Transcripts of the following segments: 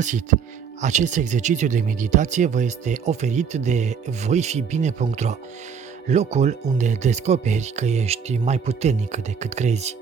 găsit! Acest exercițiu de meditație vă este oferit de voifibine.ro, locul unde descoperi că ești mai puternic decât crezi.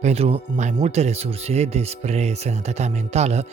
Pentru mai multe resurse despre sănătatea mentală,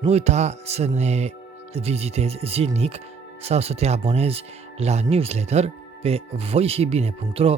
nu uita să ne vizitezi zilnic sau să te abonezi la newsletter pe voifibine.ro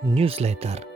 newsletter.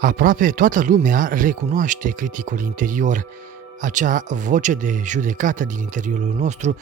Aproape toată lumea recunoaște criticul interior, acea voce de judecată din interiorul nostru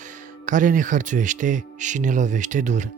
care ne hărțuiește și ne lovește dur.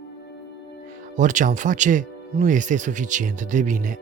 Orice am face nu este suficient de bine.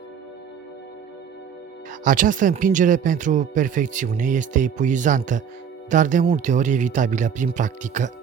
Această împingere pentru perfecțiune este epuizantă, dar de multe ori evitabilă prin practică.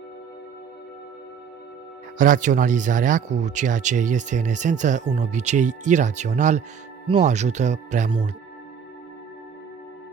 Raționalizarea cu ceea ce este în esență un obicei irațional nu ajută prea mult.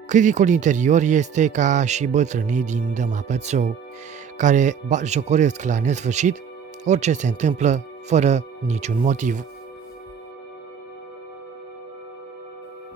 Criticul interior este ca și bătrânii din The Muppet Show, care jocoresc la nesfârșit orice se întâmplă fără niciun motiv.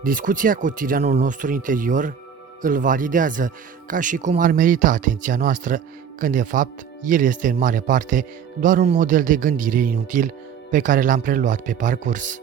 Discuția cu tiranul nostru interior îl validează ca și cum ar merita atenția noastră, când de fapt el este în mare parte doar un model de gândire inutil pe care l-am preluat pe parcurs.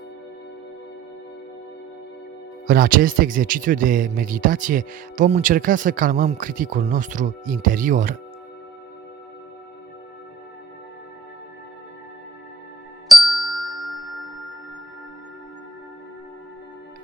În acest exercițiu de meditație vom încerca să calmăm criticul nostru interior.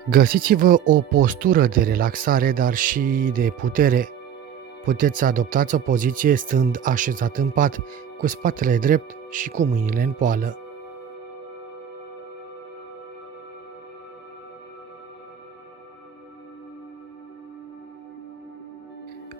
Găsiți-vă o postură de relaxare, dar și de putere. Puteți să adoptați o poziție stând așezat în pat, cu spatele drept și cu mâinile în poală.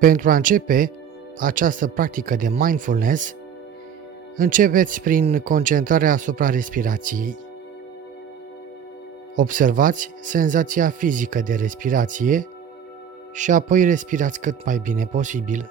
Pentru a începe această practică de mindfulness, începeți prin concentrarea asupra respirației. Observați senzația fizică de respirație și apoi respirați cât mai bine posibil.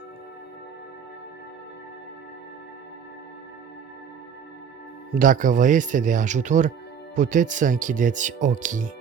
Dacă vă este de ajutor, puteți să închideți ochii.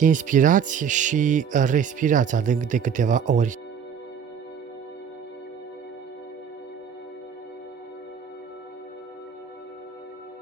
Inspirați și respirați adânc de câteva ori.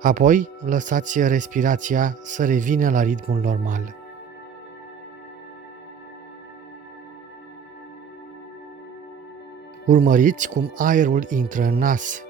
Apoi, lăsați respirația să revină la ritmul normal. Urmăriți cum aerul intră în nas,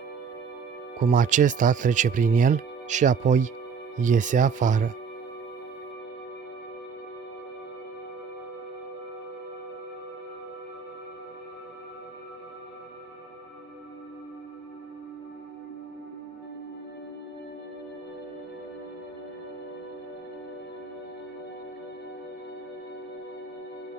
cum acesta trece prin el și apoi iese afară.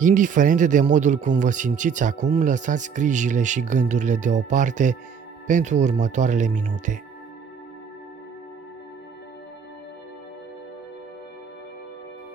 Indiferent de modul cum vă simțiți acum, lăsați grijile și gândurile deoparte pentru următoarele minute.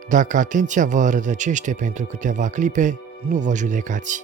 Dacă atenția vă rădăcește pentru câteva clipe, nu vă judecați.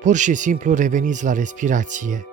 Pur și simplu reveniți la respirație.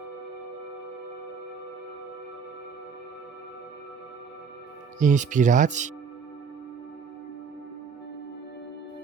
Inspirați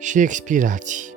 și expirați.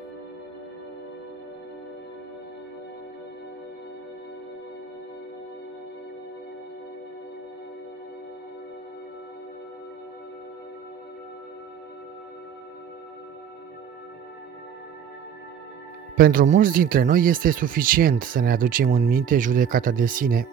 Pentru mulți dintre noi este suficient să ne aducem în minte judecata de sine.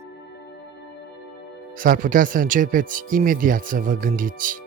S-ar putea să începeți imediat să vă gândiți.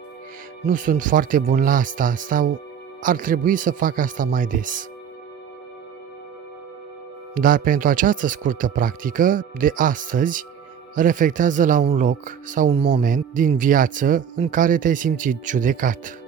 Nu sunt foarte bun la asta sau ar trebui să fac asta mai des. Dar pentru această scurtă practică de astăzi, reflectează la un loc sau un moment din viață în care te-ai simțit judecat.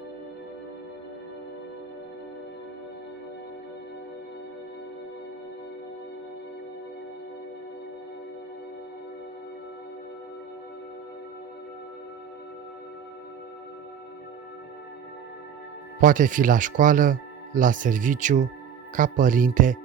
Poate fi la școală, la serviciu, ca părinte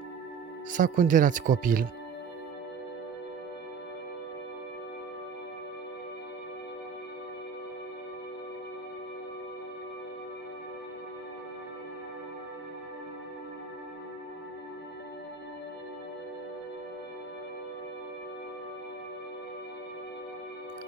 sau când erați copil.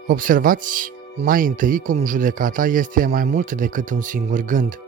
Observați mai întâi cum judecata este mai mult decât un singur gând.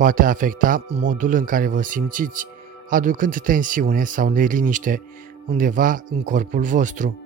Poate afecta modul în care vă simțiți, aducând tensiune sau neliniște undeva în corpul vostru.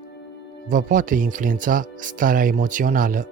Vă poate influența starea emoțională.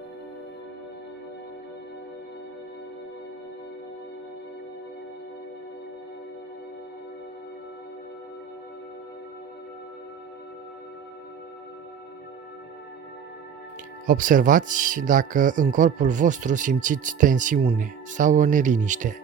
Observați dacă în corpul vostru simțiți tensiune sau o neliniște.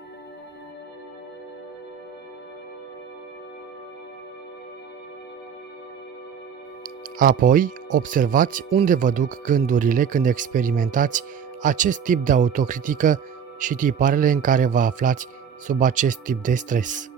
Apoi, observați unde vă duc gândurile când experimentați acest tip de autocritică și tiparele în care vă aflați sub acest tip de stres.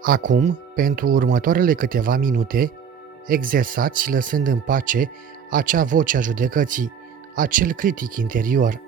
Acum, pentru următoarele câteva minute, exersați lăsând în pace acea voce a judecății, acel critic interior.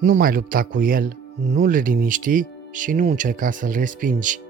Nu mai lupta cu el, nu-l liniști și nu încerca să-l respingi.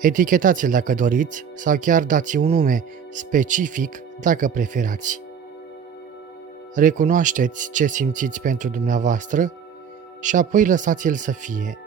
Etichetați-l dacă doriți sau chiar dați un nume specific dacă preferați. Recunoașteți ce simțiți pentru dumneavoastră și apoi lăsați-l să fie.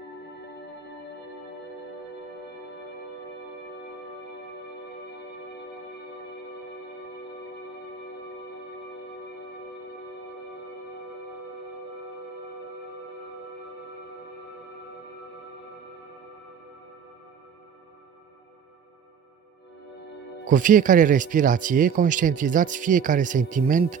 Cu fiecare respirație, conștientizați fiecare sentiment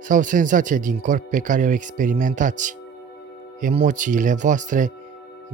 sau senzație din corp pe care o experimentați, emoțiile voastre,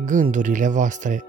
gândurile voastre.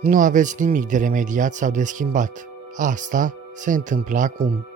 Nu aveți nimic de remediat sau de schimbat. Asta se întâmplă acum.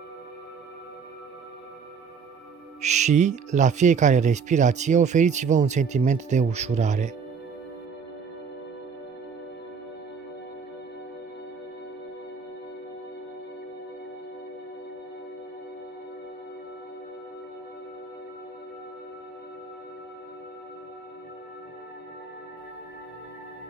Și, la fiecare respirație, oferiți-vă un sentiment de ușurare.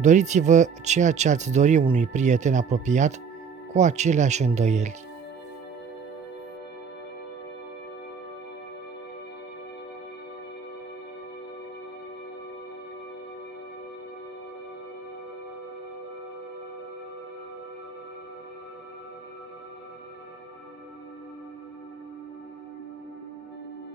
Doriți-vă ceea ce ați dori unui prieten apropiat cu aceleași îndoieli.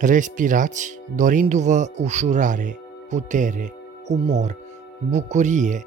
Respirați dorindu-vă ușurare, putere, umor, bucurie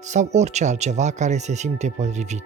sau orice altceva care se simte potrivit.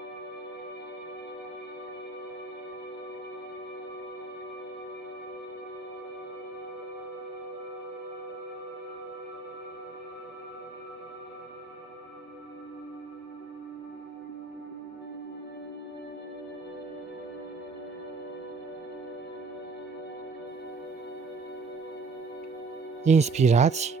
Inspirați,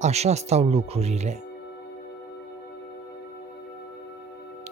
așa stau lucrurile.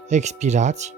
Expirați,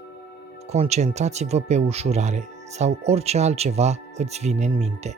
concentrați-vă pe ușurare sau orice altceva îți vine în minte.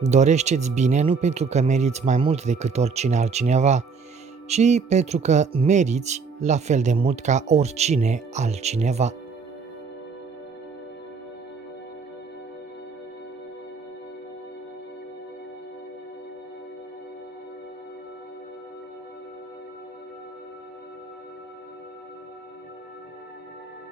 Dorește-ți bine nu pentru că meriți mai mult decât oricine altcineva, ci pentru că meriți la fel de mult ca oricine altcineva.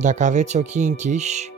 Dacă aveți ochii închiși,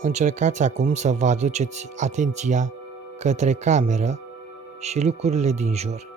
încercați acum să vă aduceți atenția către cameră și lucrurile din jur.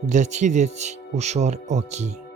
Deschideți ușor ochii.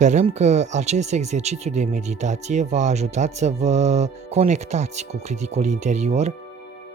Sperăm că acest exercițiu de meditație v-a ajutat să vă conectați cu criticul interior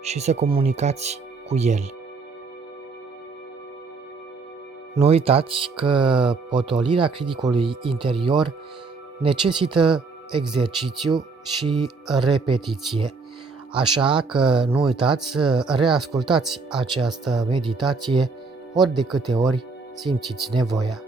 și să comunicați cu el. Nu uitați că potolirea criticului interior necesită exercițiu și repetiție. Așa că nu uitați să reascultați această meditație ori de câte ori simțiți nevoia.